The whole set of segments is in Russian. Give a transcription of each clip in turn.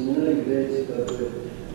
It's really great stuff.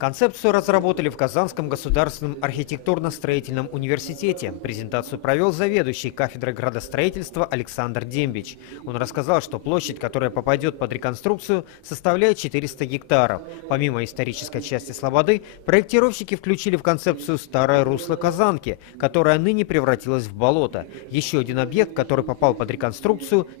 Концепцию разработали в Казанском государственном архитектурно-строительном университете. Презентацию провел заведующий кафедрой градостроительства Александр Дембич. Он рассказал, что площадь, которая попадет под реконструкцию, составляет 400 гектаров. Помимо исторической части Слободы, проектировщики включили в концепцию старое русло Казанки, которое ныне превратилось в болото. Еще один объект, который попал под реконструкцию –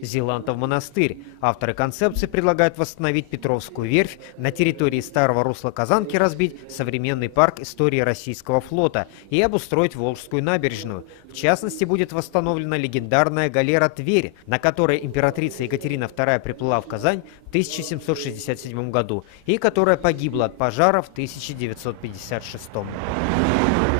Зелантов монастырь. Авторы концепции предлагают восстановить Петровскую верфь на территории старого русла Казанки – разбить современный парк истории российского флота и обустроить Волжскую набережную. В частности, будет восстановлена легендарная галера «Тверь», на которой императрица Екатерина II приплыла в Казань в 1767 году и которая погибла от пожара в 1956 году.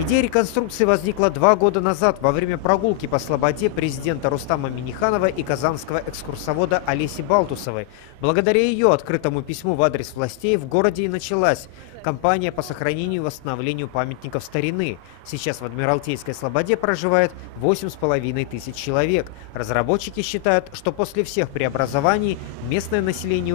Идея реконструкции возникла два года назад во время прогулки по Слободе президента Рустама Миниханова и казанского экскурсовода Олеси Балтусовой. Благодаря ее открытому письму в адрес властей в городе и началась кампания по сохранению и восстановлению памятников старины. Сейчас в Адмиралтейской Слободе проживает 8,5 тысяч человек. Разработчики считают, что после всех преобразований местное население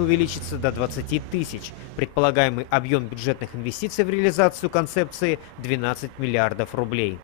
увеличится до 20 тысяч. Предполагаемый объем бюджетных инвестиций в реализацию концепции – 12 миллиардов рублей.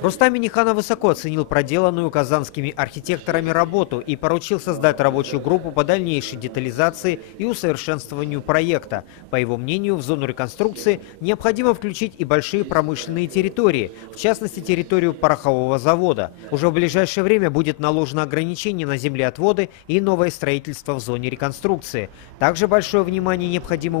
Рустам Миниханов высоко оценил проделанную казанскими архитекторами работу и поручил создать рабочую группу по дальнейшей детализации и усовершенствованию проекта. По его мнению, в зону реконструкции необходимо включить и большие промышленные территории, в частности территорию порохового завода. Уже в ближайшее время будет наложено ограничение на землеотводы и новое строительство в зоне реконструкции. Также большое внимание необходимо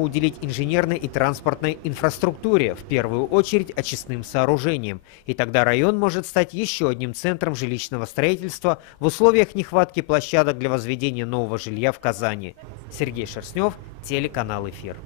уделить инженерной и транспортной инфраструктуре, в первую очередь очистным сооружениям. И тогда район район может стать еще одним центром жилищного строительства в условиях нехватки площадок для возведения нового жилья в Казани. Сергей Шерстнев, телеканал «Эфир».